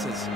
chances.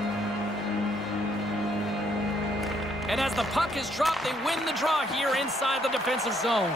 And as the puck is dropped, they win the draw here inside the defensive zone.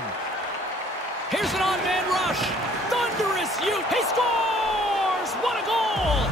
Here's an odd-man rush. Thunderous you. He scores! What a goal!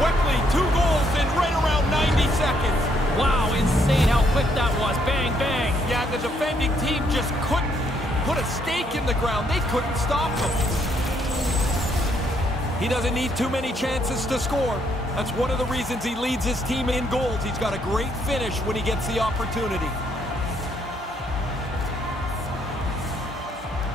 Quickly, two goals in right around 90 seconds. Wow, insane how quick that was. Bang, bang. Yeah, the defending team just couldn't put a stake in the ground. They couldn't stop him. He doesn't need too many chances to score. That's one of the reasons he leads his team in goals. He's got a great finish when he gets the opportunity.